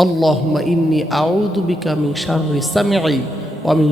আল্লাহুম্মা ইন্নি আউযু বিকা মিন শাররি সামিঈ ওয়া মিন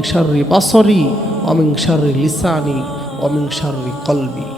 বাসরি ওয়া মিন লিসানি ওয়া মিন কলবি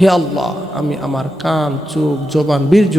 হে আল্লাহ, আমি আমার কান, চোখ, জবান, বীর্য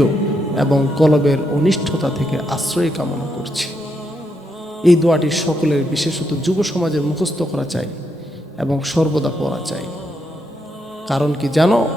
এবং কলবের অনিষ্ঠতা থেকে আশ্রয় কামনা করছি। এই দোয়াটি সকলের, বিশেষত যুব সমাজের মুখস্থ করা চাই এবং সর্বদা পড়া চাই। কারণ কি জানো?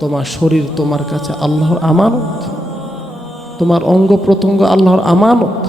তোমার শরীর তোমার কাছে আল্লাহর আমানত। তোমার অঙ্গ প্রত্যঙ্গ আল্লাহর আমানত,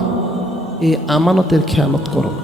এই আমানতের খেয়ালত করো না।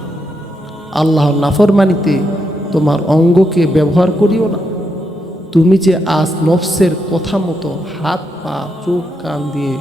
আল্লাহর নাফরমানিতে তোমার অঙ্গকে ব্যবহার করিও না। তুমি যে আজ নফসের কথা মতো হাত, পা, চোখ, কান দিয়ে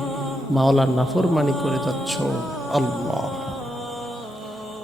মাওলার নাফরমানি করে যাচ্ছ, আল্লাহ।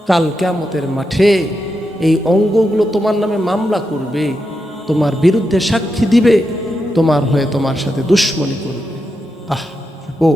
কাল কেমতের মাঠে এই অঙ্গগুলো তোমার নামে মামলা করবে, তোমার বিরুদ্ধে সাক্ষী দিবে, তোমার হয়ে তোমার সাথে দুশ্মনী করবে। আহ, ও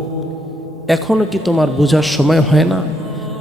এখনও কি তোমার বোঝার সময় হয় না?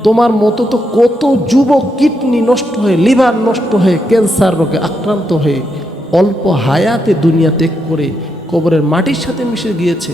তোমার মতো তো কত যুবক কিডনি নষ্ট হয়ে, লিভার নষ্ট হয়ে, ক্যান্সার রোগে আক্রান্ত হয়ে, অল্প হায়াতে দুনিয়া ত্যাগ করে কবরের মাটির সাথে মিশে গিয়েছে,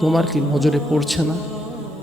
তোমার কি নজরে পড়ছে না?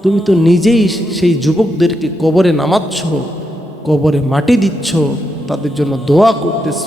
তুমি তো নিজেই সেই যুবকদেরকে কবরে নামাচ্ছ, কবরে মাটি দিচ্ছ, তাদের জন্য দোয়া করতেছ।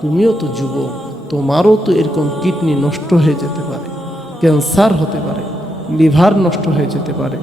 তুমিও তো যুবক, তোমারও তো এরকম কিডনি নষ্ট হয়ে যেতে পারে, ক্যান্সার হতে পারে। লিভার নষ্ট হয়ে যেতে পারে।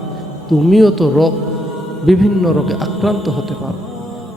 তুমিও তো রোগ, বিভিন্ন রোগে আক্রান্ত হতে পারো।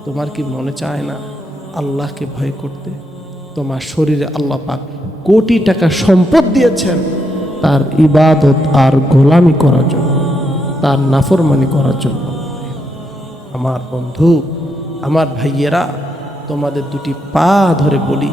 তোমার কি মনে চায় না আল্লাহকে ভয় করতে? তোমার শরীরে আল্লাহ পাক কোটি টাকা সম্পদ দিয়েছেন। তার ইবাদত আর গোলামি করার জন্য, তার নাফরমানি করার জন্য। আমার বন্ধু, আমার ভাইয়েরা, তোমাদের দুটি পা ধরে বলি,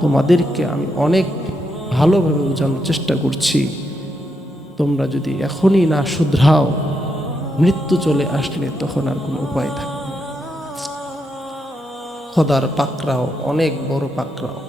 তোমাদেরকে আমি অনেক ভালোভাবে বোঝানোর চেষ্টা করছি। তোমরা যদি এখনই না শুধরাও, মৃত্যু চলে আসলে তখন আর কোনো উপায় থাকে। খোদার পাকড়াও, অনেক বড় পাকড়াও।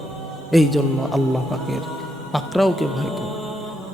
এই জন্য আল্লাহ পাকের পাকড়াওকে ভয় করো।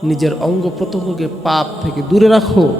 নিজের অঙ্গ প্রত্যঙ্গকে পাপ থেকে দূরে রাখো।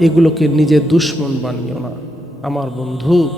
এগুলোকে নিজের দুশ্মন বানিও না। আমার বন্ধু,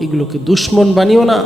এগুলোকে দুশ্মন বানিও না।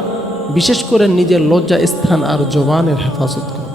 বিশেষ করে নিজের লজ্জা স্থান আর জবানের হেফাজত করো।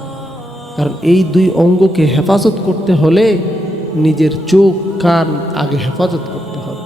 কারণ এই দুই অঙ্গকে হেফাজত করতে হলে নিজের চোখ, কান আগে হেফাজত করতে হবে।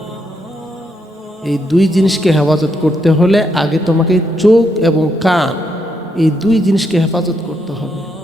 এই দুই জিনিসকে হেফাজত করতে হলে আগে তোমাকে চোখ এবং কান এই দুই জিনিসকে হেফাজত করতে হবে।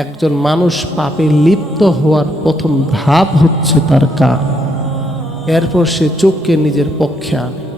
একজন মানুষ পাপে লিপ্ত হওয়ার প্রথম ধাপ হচ্ছে তার কান। এরপর সে চোখকে নিজের পক্ষে আনে।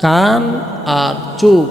কান আর চোখ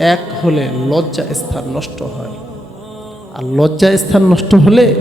এক হলে লজ্জা স্থান নষ্ট হয়। আর লজ্জা স্থান নষ্ট হলে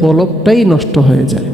কলবটাই নষ্ট হয়ে যায়।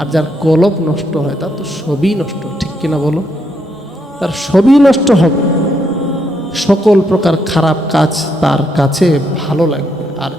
আর যার কলব নষ্ট হয়, তার তো সবই নষ্ট, ঠিক কিনা বলো? তার সবই নষ্ট হবে সকল প্রকার খারাপ কাজ তার কাছে ভালো লাগবে, আর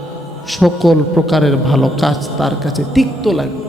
সকল প্রকারের ভালো কাজ তার কাছে তিক্ত লাগবে।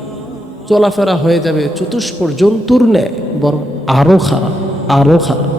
চলাফেরা হয়ে যাবে চতুষ্পর জন্তুর ন্যায়, বরং আরও খারাপ আরও খারাপ।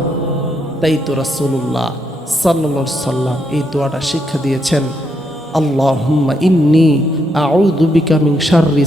তাই তো রাসুল্লাহ সাল্লা সাল্লাম এই দোয়াটা শিক্ষা দিয়েছেন, আল্লাহুম্মা ইন্নি আউযু বিকা মিন শাররি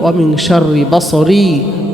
সামিঈ ওয়া মিন শাররি বাসরি,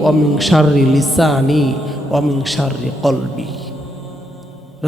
ওয়া মিন শাররি লিসানি, ওয়া মিন শাররি কলবি।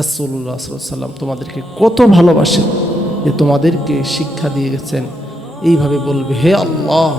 রাসূলুল্লাহ সাল্লাম তোমাদেরকে কত ভালোবাসেন, যে তোমাদেরকে শিক্ষা দিয়ে গেছেন। এইভাবে বলবে, হে আল্লাহ,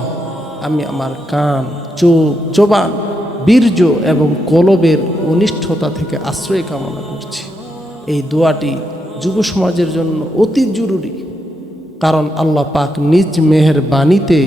আমি আমার কান, চোখ, জবান, বীর্য এবং কলবের অনিষ্ঠতা থেকে আশ্রয় কামনা করছি। এই দোয়াটি যুব সমাজের জন্য অতি জরুরি, কারণ আল্লাহ পাক নিজ মেহের বাণীতে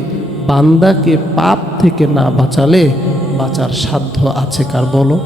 বান্দাকে পাপ থেকে না বাঁচালে বাঁচার সাধ্য আছে কার বলো?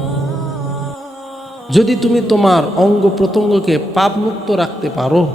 যদি তুমি তোমার অঙ্গ প্রত্যঙ্গকে পাপ মুক্ত রাখতে পারো,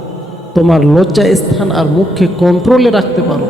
তোমার লজ্জা স্থান আর মুখকে কন্ট্রোলে রাখতে পারো,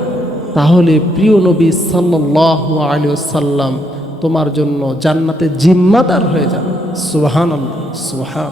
তাহলে প্রিয় নবী সাল্লাহ আলী সাল্লাম তোমার জন্য জান্নাতে জিম্মাদার হয়ে যাবে। সুহান সুহান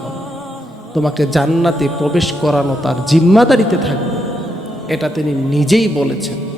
তোমাকে জান্নাতে প্রবেশ করানো তার জিম্মাদারিতে থাকবে। এটা তিনি নিজেই বলেছেন।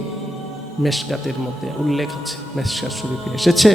মেশকাতের মধ্যে উল্লেখ আছে। মেশকাত শরীফে এসেছে,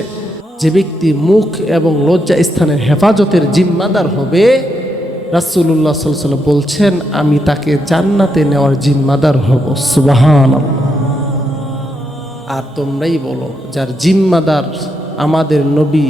যে ব্যক্তি মুখ এবং লজ্জা স্থানের হেফাজতের জিম্মাদার হবে রাসুল্লাহ সাল্লাম বলছেন, আমি তাকে জান্নাতে নেওয়ার জিম্মাদার হব। সুবাহান আর তোমরাই বলো, যার জিম্মাদার আমাদের নবী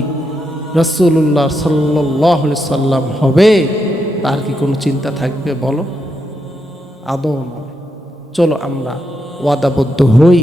রসুল্লাহ সাল্লাহ সাল্লাম হবে, তার কি কোনো চিন্তা থাকবে বলো? আদৌ নয়। চলো আমরা ওয়াদাবদ্ধ হই।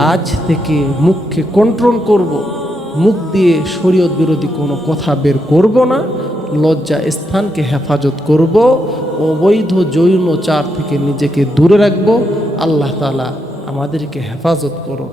আজ থেকে মুখকে কন্ট্রোল করব। মুখ দিয়ে শরীয়ত বিরোধী কোনো কথা বের করব না। লজ্জা স্থানকে হেফাজত করব। অবৈধ যৌনচার থেকে নিজেকে দূরে রাখব। আল্লাহ তালা আমাদেরকে হেফাজত করো